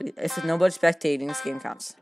It says nobody spectating. This game counts.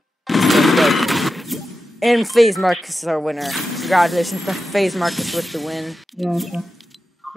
And FaZe Marcus is our winner. Congratulations to FaZe Marcus with the win. Yeah, sure.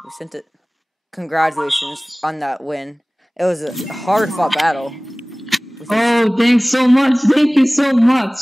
We sent it. Congratulations on that win. It was a hard fought battle. Oh, thanks so much. Thank you so much.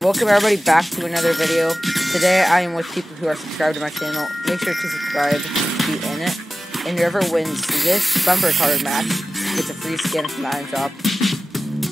Welcome everybody back to another video. Today I am with people who are subscribed to my channel. Make sure to subscribe to be in it. And whoever wins this bumper card match gets a free skin from the item shop.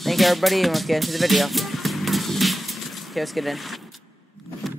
Thank you everybody and let's get into the video. Okay, let's get in.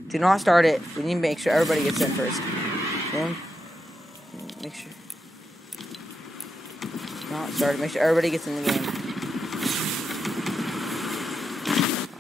Do not start it. We need to make sure everybody gets in first. Boom. Make sure. Not started. Make sure everybody gets in the game.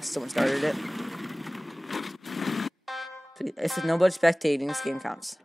Someone started it. It says nobody spectating. This game counts.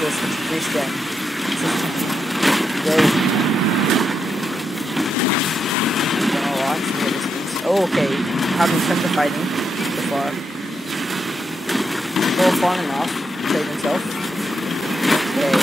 This free skin. Go. Gonna watch the distance. Oh, okay. Tons of fighting so far. Go falling off. Save himself. Okay.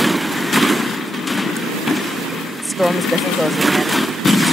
Storm is definitely closing in.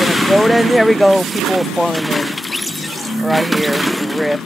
Gonna go in. There we go. People are falling in. Right here. Rip.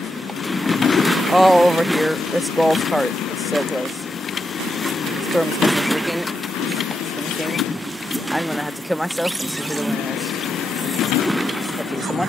Oh, over here. This golf cart is so close. Shrinking. I'm gonna have to kill myself and see who the winner is. Let's do someone.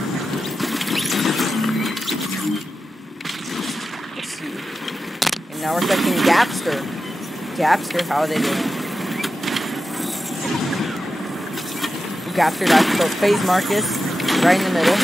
Let's see. And now we're checking Gapster. Gapster, how are they doing? Gapster got so FaZe Marcus right in the middle.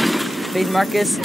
FaZe Marcus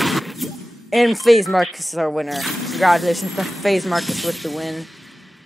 and FaZe Marcus is our winner. Congratulations to FaZe Marcus with the win.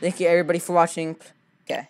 Thank you everybody for watching. Okay.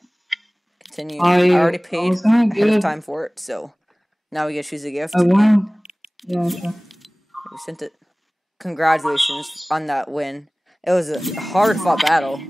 Continue. I, I- already paid was gonna ahead of time for it, so now we get to choose a gift. I want. Yeah, sure. We sent it. Congratulations on that win. It was a hard fought battle.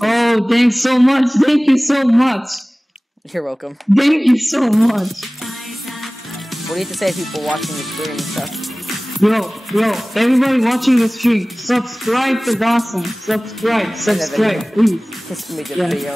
Oh, thanks so much. Thank you so much. You're welcome. Thank you so much. What do you have to say to people watching the stream and stuff? Yo, yo, everybody watching the stream, subscribe to Dawson. Subscribe, subscribe, please. Just make the Yeah. video.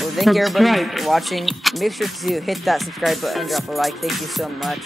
Well, thank you everybody for watching. Make sure to hit that subscribe button, and drop a like. Thank you so much.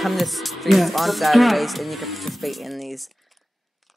Come to streams Yeah, on subscribe. Saturdays, and you can participate in these.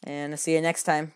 And I'll see you next time.